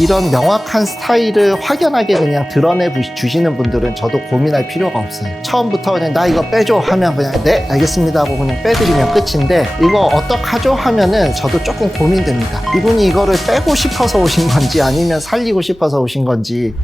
이런 명확한 스타일을 확연하게 그냥 드러내 부- 주시는 분들은 저도 고민할 필요가 없어요. 처음부터 그냥 나 이거 빼줘 하면 그냥 네 알겠습니다 하고 그냥 빼드리면 끝인데 이거 어떡하죠 하면은 저도 조금 고민됩니다. 이분이 이거를 빼고 싶어서 오신 건지 아니면 살리고 싶어서 오신 건지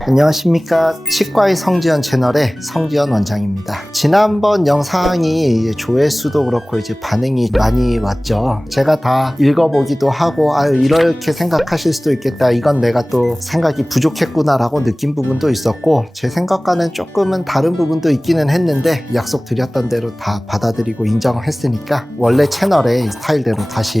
안녕하십니까? 치과의 성지현 채널의 성지현 원장입니다. 지난번 영상이 조회수도 그렇고 이제 반응이 많이 왔죠. 제가 다 읽어보기도 하고 아 이렇게 생각하실 수도 있겠다. 이건 내가 또 생각이 부족했구나 라고 느낀 부분도 있었고 제 생각과는 조금은 다른 부분도 있기는 했는데 약속드렸던 대로 다 받아들이고 인정을 했으니까 원래 채널의 스타일대로 다시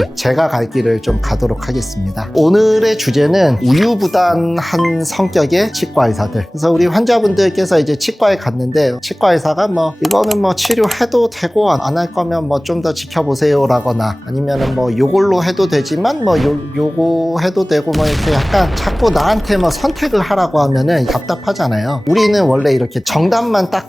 제가 갈 길을 좀 가도록 하겠습니다. 오늘의 주제는 우유부단한 성격의 치과 의사들. 그래서 우리 환자분들께서 이제 치과에 갔는데 치과 의사가 뭐 이거는 뭐 치료해도 되고 안 할 거면 뭐 좀 더 지켜보세요라거나 아니면은 뭐 요걸로 해도 되지만 뭐 요, 요거 해도 되고 뭐 이렇게 약간 자꾸 나한테 뭐 선택을 하라고 하면은 답답하잖아요. 우리는 원래 이렇게 정답만 딱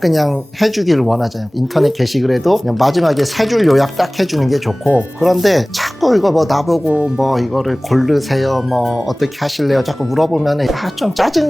그냥 해주길 원하잖아요. 인터넷 게시글 해도 그냥 마지막에 세 줄 요약 딱 해주는 게 좋고 그런데 자꾸 이거 뭐 나보고 뭐 이거를 고르세요 뭐 어떻게 하실래요 자꾸 물어보면은 아 좀 짜증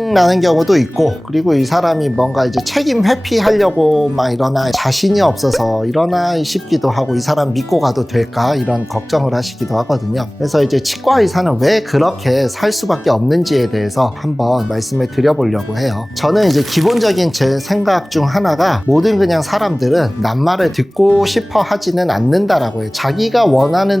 나는 경우도 있고 그리고 이 사람이 뭔가 이제 책임 회피하려고 막 이러나 자신이 없어서 이러나 싶기도 하고 이 사람 믿고 가도 될까 이런 걱정을 하시기도 하거든요. 그래서 이제 치과 의사는 왜 그렇게 살 수밖에 없는지에 대해서 한번 말씀을 드려보려고 해요. 저는 이제 기본적인 제 생각 중 하나가 모든 그냥 사람들은 남말을 듣고 싶어 하지는 않는다라고 해요. 자기가 원하는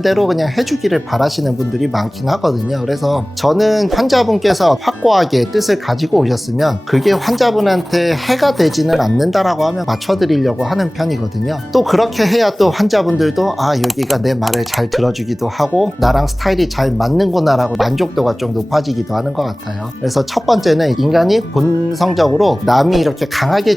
대로 그냥 해주기를 바라시는 분들이 많긴 하거든요. 그래서 저는 환자분께서 확고하게 뜻을 가지고 오셨으면 그게 환자분한테 해가 되지는 않는다라고 하면 맞춰드리려고 하는 편이거든요. 또 그렇게 해야 또 환자분들도 아 여기가 내 말을 잘 들어주기도 하고 나랑 스타일이 잘 맞는구나라고 만족도가 좀 높아지기도 하는 것 같아요. 그래서 첫 번째는 인간이 본성적으로 남이 이렇게 강하게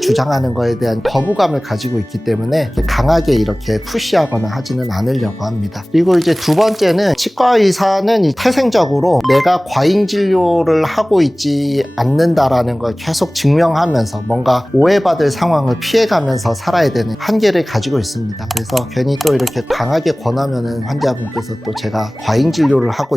주장하는 거에 대한 거부감을 가지고 있기 때문에 강하게 이렇게 푸시하거나 하지는 않으려고 합니다. 그리고 이제 두 번째는 치과 의사는 이 태생적으로 내가 과잉 진료를 하고 있지 않는다라는 걸 계속 증명하면서 뭔가 오해받을 상황을 피해가면서 살아야 되는 한계를 가지고 있습니다. 그래서 괜히 또 이렇게 강하게 권하면은 환자분께서 또 제가 과잉 진료를 하고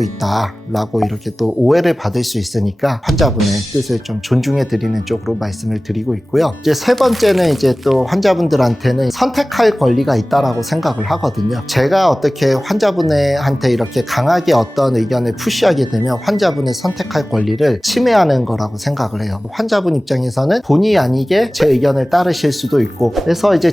있다라고 이렇게 또 오해를 받을 수 있으니까 환자분의 뜻을 좀 존중해 드리는 쪽으로 말씀을 드리고 있고요. 이제 세 번째는 이제 또 환자분들한테는 선택할 권리가 있다라고 생각을 하거든요. 제가 어떻게 환자분한테 이렇게 강하게 어떤 의견을 푸시하게 되면 환자분의 선택할 권리를 침해하는 거라고 생각을 해요. 환자분 입장에서는 본의 아니게 제 의견을 따르실 수도 있고 그래서 이제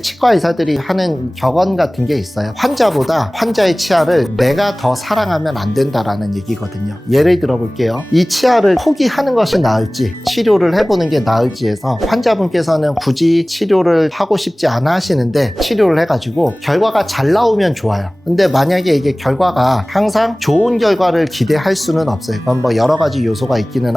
치과 의사들이 하는 격언 같은 게 있어요. 환자보다 환자의 치아를 내가 더 사랑하면 안 된다라는 얘기거든요. 예를 들어 볼게요. 이 치아를 포기하는 것이 나을지 치료를 해보는 게 나을지 해서 환자분께서는 굳이 치료를 하고 싶지 않아 하시는데 치료를 해가지고 결과가 잘 나오면 좋아요. 근데 만약에 이게 결과가 항상 좋은 결과를 기대할 수는 없어요. 그건 뭐 여러 가지 요소가 있기는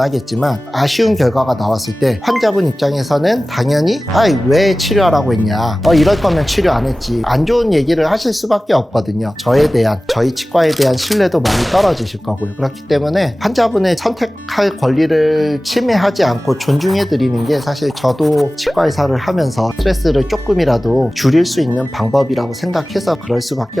하겠지만 아쉬운 결과가 나왔을 때 환자분 입장에서는 당연히 아이 왜 치료하라고 했냐. 어 이럴 거면 치료 안 했지. 안 좋은 얘기를 하실 수밖에 없거든요. 저에 대한 저희 치과에 대한 신뢰도 많이 떨어지실 거고요. 그렇기 때문에 환자분의 선택할 권리를 침해하지 않고 존중해 드리는 게 사실 저도 치과 의사를 하면서 스트레스를 조금이라도 줄일 수 있는 방법이라고 생각해서 그럴 수밖에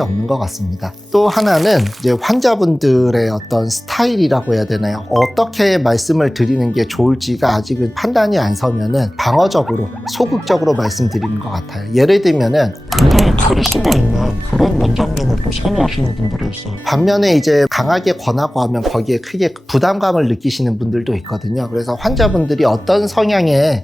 없는 것 같습니다. 또 하나는 이제 환자분들의 어떤 스타일이라고 해야 되나요? 어떻게 말씀을 드리는 게 좋을지가 아직은 판단이 안 서면은 방어적으로 소극적으로 말씀드리는 것 같아요. 예를 들면은 굉장히 카리스마 있는 그런 원장님을 또 선호하시는 분들이 있어요. 반면에 이제 강하게 권하고 하면 거기에 크게 부담감을 느끼시는 분들도 있거든요. 그래서 환자분들이 어떤 성향의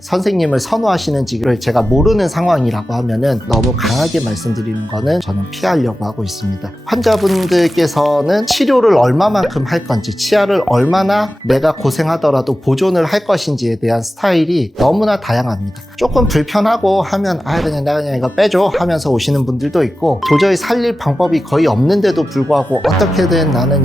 선생님을 선호하시는지를 제가 모르는 상황이라고 하면은 너무 강하게 말씀드리는 거는 저는 피하려고 하고 있습니다. 환자분들께서는 치료를 얼마만큼 할 건지, 치아를 얼마나 내가 고생하더라도 보존 을 할 것인지에 대한 스타일이 너무나 다양합니다. 조금 불편하고 하면 아 그냥 나 그냥 이거 빼줘 하면서 오시는 분들도 있고 도저히 살릴 방법이 거의 없는데도 불구하고 어떻게든 나는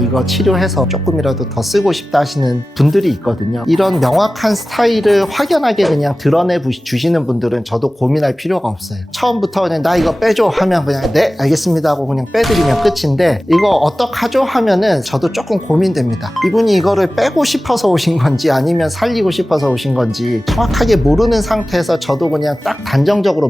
이거 치료해서 조금이라도 더 쓰고 싶다 하시는 분들이 있거든요. 이런 명확한 스타일을 확연하게 그냥 드러내 부- 주시는 분들은 저도 고민할 필요가 없어요. 처음부터 그냥 나 이거 빼줘 하면 그냥 네 알겠습니다 하고 그냥 빼드리면 끝인데 이거 어떡하죠 하면은 저도 조금 고민됩니다. 이분이 이거를 빼고 싶어서 오신 건지 아니면 살리고 싶어서 오신 건지 정확하게 모르는 상태에서 저도 그냥 딱 단정적으로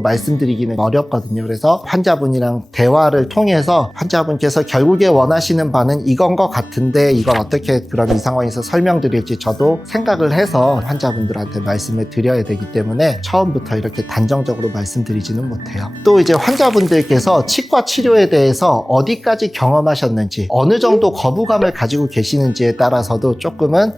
말씀드리기는 어렵거든요. 그래서 환자분이랑 대화를 통해서 환자분께서 결국에 원하시는 바는 이건 것 같은데 이걸 어떻게 그런 이 상황에서 설명드릴지 저도 생각을 해서 환자분들한테 말씀을 드려야 되기 때문에 처음부터 이렇게 단정적으로 말씀드리지는 못해요. 또 이제 환자분들께서 치과 치료에 대해서 어디까지 경험하셨는지 어느 정도 거부감을 가지고 계시는지에 따라서도 조금은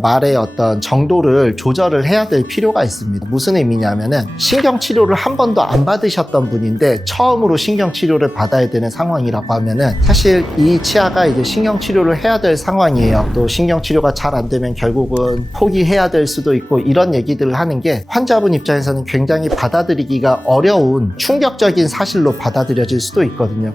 말의 어떤 정도를 조절을 해야 될 필요가 있습니다. 무슨 의미냐면은 신경 치료를 한 번도 안 받으셨던 분인데 처음으로 신경 치료를 받아야 되는 상황이라고 하면은 사실 이 치아가 이제 신경 치료를 해야 될 상황이에요. 또 신경 치료가 잘 안 되면 결국은 포기해야 될 수도 있고 이런 얘기들을 하는 게 환자분 입장에서는 굉장히 받아들이기가 어려운 충격적인 사실로 받아들여질 수도 있거든요.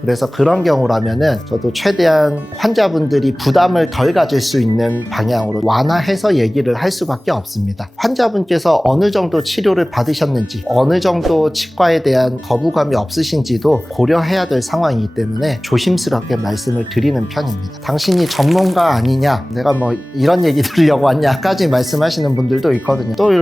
그래서 그런 경우라면은 저도 최대한 환자분들이 부담을 덜 가질 수 있는 방향으로 완화해서 얘기를 할 수밖에 없 습니다. 환자분께서 어느 정도 치료를 받으셨는지, 어느 정도 치과에 대한 거부감이 없으신지도 고려해야 될 상황이기 때문에 조심스럽게 말씀을 드리는 편입니다. 당신이 전문가 아니냐, 내가 뭐 이런 얘기 들으려고 왔냐까지 말씀하시는 분들도 있거든요. 또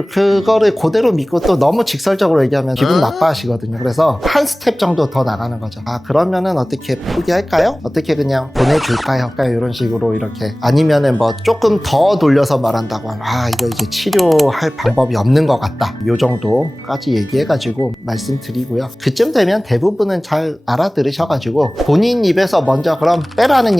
그거를 그대로 믿고 또 너무 직설적으로 얘기하면 기분 나빠하시거든요. 그래서 한 스텝 정도 더 나가는 거죠. 아, 그러면은 어떻게 포기할까요? 어떻게 그냥 보내줄까요? 이런 식으로 이렇게 아니면은 뭐 조금 더 돌려서 말한다고 하면 아, 이거 이제 치료할 방법이 없는 것 같다. 요 정도까지 얘기해가지고 말씀드리고요. 그쯤 되면 대부분은 잘 알아들으셔가지고 본인 입에서 먼저 그럼 빼라는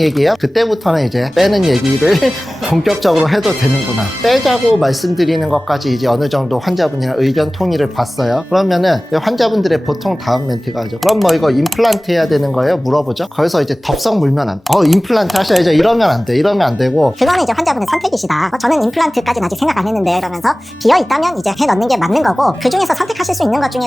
얘기예요. 그때부터는 이제 빼는 얘기를 본격적으로 해도 되는구나. 빼자고 말씀드리는 것까지 이제 어느 정도 환자분이랑 의견 통일을 봤어요. 그러면은 환자분들의 보통 다음 멘트가 이제 그럼 뭐 이거 임플란트 해야 되는 거예요? 물어보죠. 거기서 이제 덥석 물면 안 돼. 어, 임플란트 하셔야죠. 이러면 안 돼. 이러면 안 되고 그거는 이제 환자분의 선택이시다. 어, 저는 임플란트까지는 아직 생각 안 했는데 이러면서 비어 있다면 이제 해 넣는 게 맞는 거고 그 중에서 선택하실 수 있는 것 중에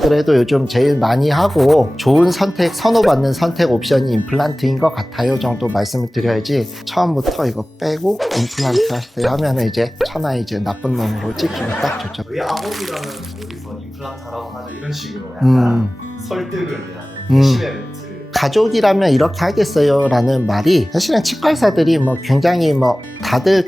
그래도 요즘 제일 많이 하고 좋은 선택, 선호받는 선택 옵션이 임플란트인 것 같아요 정도 말씀을 드려야지 처음부터 이거 빼고 임플란트 하실 때 하면은 이제 천하의 이제 나쁜 놈으로 찍히면 딱 좋죠. 왜 아버지라는 여기서 임플란트 하라고 하죠 이런 식으로 약간 음. 설득을 해야 돼 음. 핵심의 멘트 가족이라면 이렇게 하겠어요 라는 말이 사실은 치과 의사들이 뭐 굉장히 뭐 다들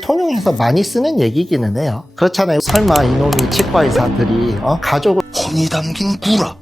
통용해서 많이 쓰는 얘기기는 해요. 그렇잖아요. 설마 이놈이 치과 의사들이 어? 가족을 혼이 담긴 구라.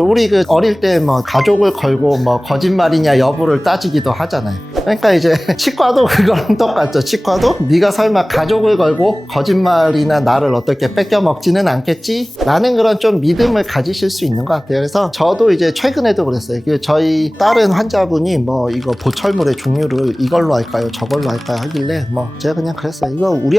우리 그 어릴 때 뭐 가족을 걸고 뭐 거짓말이냐 여부를 따지기도 하잖아요. 그러니까 이제 치과도 그거랑 똑같죠. 치과도 네가 설마 가족을 걸고 거짓말이나 나를 어떻게 뺏겨 먹지는 않겠지? 라는 그런 좀 믿음을 가지실 수 있는 것 같아요. 그래서 저도 이제 최근에도 그랬어요. 그 저희 다른 환자분이 뭐 이거 보철물의 종류를 이걸로 할까요? 저걸로 할까요? 하길래 뭐 제가 그냥 그랬어요. 이거 우리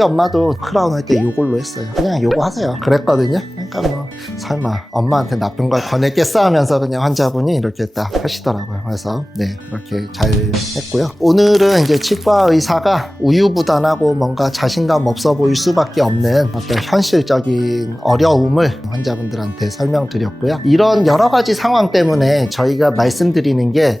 엄마도 크라운 할 때 이걸로 했어요. 그냥 요거 하세요. 그랬거든요. 그러니까 뭐 설마 엄마한테 나쁜 걸 권했겠어 하면서 그냥 환자분이 이렇게 딱 하시더라고요. 그래서 네 그렇게 잘 했고요. 오늘은 이제 치과 의사가 우유부단하고 뭔가 자신감 없어 보일 수밖에 없는 어떤 현실적인 어려움을 환자분들한테 설명드렸고요. 이런 여러 가지 상황 때문에 저희가 말씀드리는 게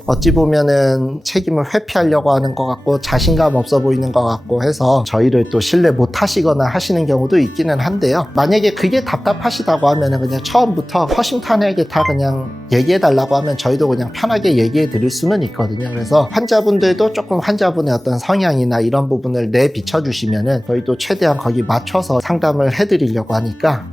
어찌 보면은 책임을 회피하려고 하는 것 같고 자신감 없어 보이는 것 같고 해서 저희를 또 신뢰 못 하시거나 하시는 경우도 있기는 한데요. 만약에 그게 답답하시다고 하면은 그냥 처음부터 허심탄회하게 다 그냥 얘기해 달라고 하면 저희도 그냥 편하게 얘기해 드릴 수는 있거든요. 그래서 환자분들 도 조금 환자분의 어떤 성향이나 이런 부분을 내 비춰 주시면은 저희도 최대한 거기 맞춰서 상담을 해 드리려고 하니까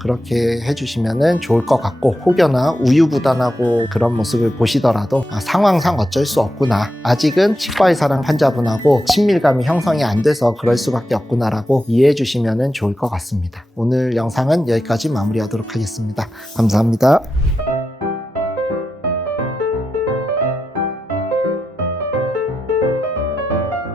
그렇게 해 주시면은 좋을 것 같고 혹여나 우유부단하고 그런 모습을 보시더라도 아, 상황상 어쩔 수 없구나. 아직은 치과 의사랑 환자분하고 친밀감이 형성이 안 돼서 그럴 수밖에 없구나라고 이해해 주시면은 좋을 것 같습니다. 오늘 영상은 여기까지 마무리하도록 하겠습니다. 감사합니다.